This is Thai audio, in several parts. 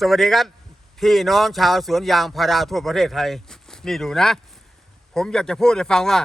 สวัสดีครับ พี่น้องชาวสวนยางพาราทั่วประเทศไทย นี่ดูนะ ผมอยากจะพูดให้ฟังว่า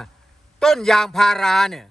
ต้นยางพาราเนี่ย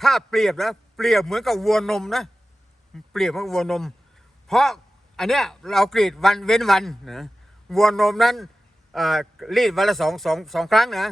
ถ้าเปรียบนะเปรียบเหมือนกับวัวนมนะ เปรียบเหมือนกับวัวนม เพราะอันเนี้ยเรากรีดวันเว้นวันนะวัวนมนั้นรีดวันละสองสองสองครั้งนะ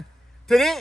ทีนี้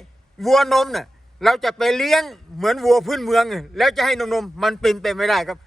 วัวนมเนี่ยเราจะไปเลี้ยงเหมือนวัวพื้นเมือง แล้วจะให้นมนมมันเป็นไปไม่ได้ครับ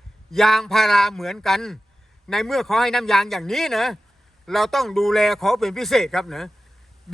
ยางพาราเหมือนกัน ในเมื่อเขาให้น้ำยางอย่างนี้นะ เราต้องดูแลเขาเป็นพิเศษครับนะ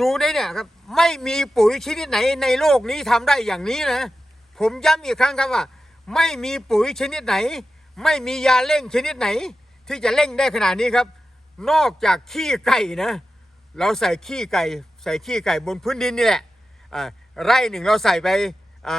ดูได้เนี่ยครับไม่มีปุ๋ยชนิดไหนในโลกนี้ทำได้อย่างนี้นะ ผมย้ำอีกครั้งครับว่า ไม่มีปุ๋ยชนิดไหน ไม่มียาเร่งชนิดไหน ที่จะเร่งได้ขนาดนี้ครับ นอกจากขี้ไก่นะ เราใส่ขี้ไก่ ใส่ขี้ไก่บนพื้นดินนี่แหละไร่หนึ่งเราใส่ไปอ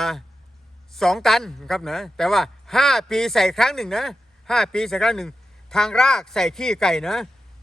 สองตันครับนะแต่ว่าห้าปีใส่ครั้งหนึ่งนะห้าปีใส่ครั้งหนึ่ง ทางรากใส่ขี้ไก่นะ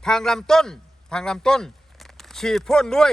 ทางลำต้นทางลำต้น ฉีดพ่นด้วย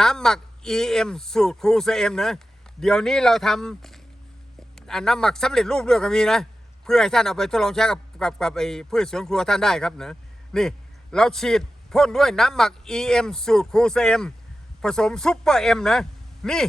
น้ำหมัก EM สูตรครูเซเอ็มนะเดี๋ยวนี้เราทำอ่าน้ำหมักสำเร็จรูปด้วยก็มีนะ เพื่อให้ท่านเอาไปทดลองใช้กับกับกับไอ้พืชสวนครัวท่านได้ครับนะนี่เราฉีดพ่นด้วยน้ำหมัก EM สูตรครูเซเอ็มผสมซุปเปอร์เอ็มนะ นี่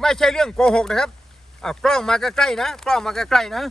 ไม่ใช่เรื่องโกหกนะครับกล้องมาใกล้ๆนะ กล้องมาใกล้ๆนะ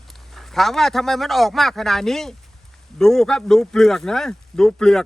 ถามว่าทำไมมันออกมากขนาดนี้ ดูครับดูเปลือกนะ ดูเปลือก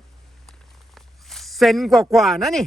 เซนกว่าๆนะนี่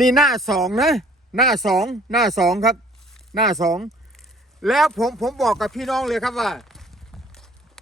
นี่หน้าสองนะ หน้าสองหน้าสองครับ หน้าสองแล้วผมผมบอกกับพี่น้องเลยครับว่า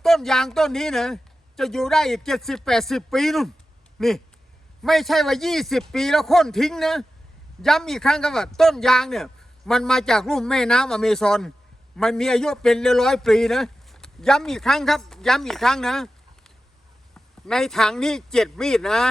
ต้นยางต้นนี้นะจะอยู่ได้อีกเจ็ดสิบแปดสิบปีนู่นนี่ ไม่ใช่ว่ายี่สิบปีแล้วค่นทิ้งนะ ย้ำอีกครั้งครับว่า ต้นยางเนี่ย มันมาจากลุ่มแม่น้ำอเมซอน มันมีอายุเป็นร้อยปีนะ ย้ำอีกครั้งครับ ย้ำอีกครั้งนะ ในถังนี้เจ็ดมีดนะ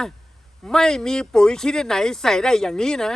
ไม่มีปุ๋ยชนิดไหนใส่ได้อย่างนี้นะ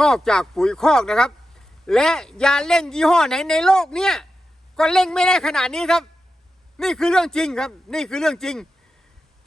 นอกจากปุ๋ยคอกนะครับ และยาเล่งยี่ห้อไหนในโลกเนี้ยก็เล่งไม่ได้ขนาดนี้ครับ นี่คือเรื่องจริงครับ นี่คือเรื่องจริง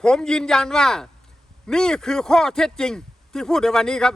ผมยืนยันว่า นี่คือข้อเท็จจริงที่พูดในวันนี้ครับ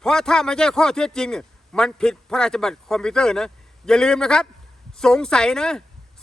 เพราะถ้าไม่ใช่ข้อเท็จจริง มันผิดพระราชบัญญัติคอมพิวเตอร์นะ อย่าลืมนะครับ สงสัยนะ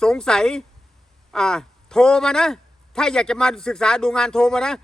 สงสัยอ่าโทรมานะ ถ้าอยากจะมาศึกษาดูงานโทรมานะ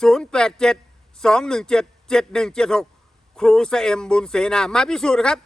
087 217 7176 ครูเสเอมบุญเสนา มาพิสูจน์นะครับ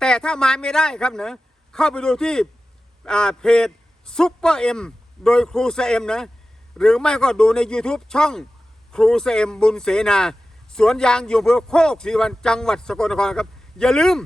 แต่ถ้ามาไม่ได้ครับเนะเข้าไปดูที่อ่าเพจซุปเปอร์เอ็มโดยครูเสเอมนะ หรือไม่ก็ดูใน YouTube ช่องครูเสเอมบุญเสนา สวนยางอยู่อำเภอโคกศรีวันจังหวัดสกลนครครับ อย่าลืม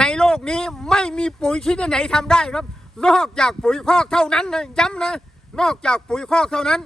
ในโลกนี้ไม่มีปุ๋ยชนิดไหนทำได้ครับ นอกจากปุ๋ยคอกเท่านั้นนะย้ำนะ นอกจากปุ๋ยคอกเท่านั้น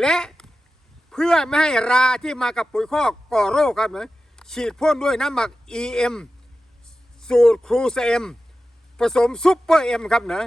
และเพื่อไม่ให้ราที่มากับปุ๋ยคอกก่อโรคครับนะฉีดพ่นด้วยน้ำหมัก EM สูตรครูเซมผสมซุปเปอร์เอ็มครับนะ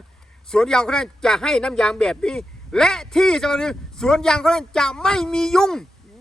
สวนยางเขานจะให้น้ำยางแบบนี้ และที่สำคัญสวนยางเขานจะไม่มียุ่ง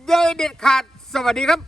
เดยเด็ดขาดสวัสดีครับ